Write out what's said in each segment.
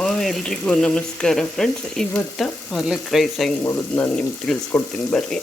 ಎಲ್ರಿಗೂ ನಮಸ್ಕಾರ ಫ್ರೆಂಡ್ಸ್ ಇವತ್ತು ಪಾಲಕ್ ರೈಸ್ ಹೆಂಗೆ ಮಾಡೋದು ನಾನು ನಿಮ್ಗೆ ತಿಳಿಸ್ಕೊಡ್ತೀನಿ ಬರ್ರಿ.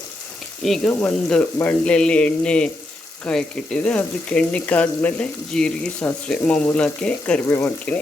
ಈಗ ಒಂದು ಬಾಣಲೆಯಲ್ಲಿ ಎಣ್ಣೆ ಕಾಯಕ್ಕಿಟ್ಟಿದೆ. ಅದಕ್ಕೆ ಎಣ್ಣೆ ಕಾದ್ಮೇಲೆ ಜೀರಿಗೆ, ಸಾಸಿವೆ ಮಾಮೂಲು ಹಾಕಿ ಕರಿಬೇವು ಹಾಕೀನಿ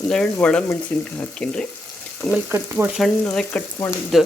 ಒಂದೆರಡು ಒಣ ಮೆಣಸಿನ್ಕಾಯಿ ಹಾಕೀನಿ ರೀ. ಆಮೇಲೆ ಕಟ್ ಮಾಡಿ ಸಣ್ಣದಾಗಿ ಕಟ್ ಮಾಡಿದ್ದು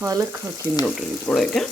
ಪಾಲಕ್ ಹಾಕೀನಿ ನೋಡ್ರಿ ಇದ್ರೊಳಗೆ.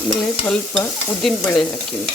ಆಮೇಲೆ ಸ್ವಲ್ಪ ಉದ್ದಿನಬೇಳೆ ಹಾಕೀನಿ.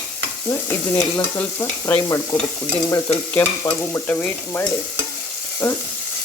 ಇದನ್ನೆಲ್ಲ ಸ್ವಲ್ಪ ಫ್ರೈ ಮಾಡ್ಕೋಬೇಕು. ಉದ್ದಿನಬೇಳೆ ಸ್ವಲ್ಪ ಕೆಂಪಾಗೋ ಮಟ್ಟ ವೇಟ್ ಮಾಡಿ.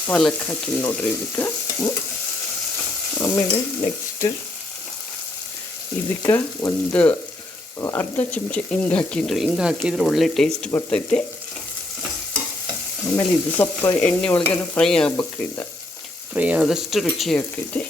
ಪಾಲಕ್ ಹಾಕಿನಿ ನೋಡ್ರಿ ಇದಕ್ಕೆ. ಆಮೇಲೆ ನೆಕ್ಸ್ಟ್ ಇದಕ್ಕೆ ಒಂದು ಅರ್ಧ ಚಮಚ ಹಿಂಗೆ ಹಾಕಿನಿ ರೀ. ಹಿಂಗೆ ಹಾಕಿದ್ರೆ ಒಳ್ಳೆ ಟೇಸ್ಟ್ ಬರ್ತೈತಿ. ಆಮೇಲೆ ಇದು ಸ್ವಲ್ಪ ಎಣ್ಣೆ ಒಳಗೇನೆ ಫ್ರೈ ಆಗ್ಬೇಕ್ರಿಂದ ಫ್ರೈ ಆದಷ್ಟು ರುಚಿ ಆಗ್ತೈತಿ.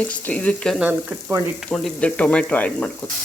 ನೆಕ್ಸ್ಟ್ ಇದಕ್ಕೆ ನಾನು ಕಟ್ ಮಾಡಿ ಇಟ್ಕೊಂಡಿದ್ದೆ ಟೊಮೆಟೊ ಆ್ಯಡ್ ಮಾಡ್ಕೊತೀನಿ.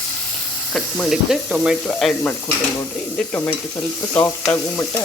ಕಟ್ ಮಾಡಿದ್ದೆ, ಟೊಮೆಟೊ ಆ್ಯಡ್ ಮಾಡ್ಕೊಂಡೆ ನೋಡಿರಿ. ಇದು ಟೊಮೆಟೊ ಸ್ವಲ್ಪ ಸಾಫ್ಟ್ ಆಗೋ ಮಟ್ಟ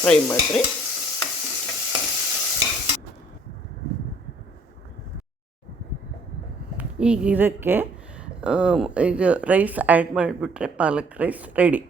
ಫ್ರೈ ಮಾಡಿರಿ. ಈಗ ಇದಕ್ಕೆ ಇದು ರೈಸ್ ಆ್ಯಡ್ ಮಾಡಿಬಿಟ್ರೆ ಪಾಲಕ್ ರೈಸ್ ರೆಡಿ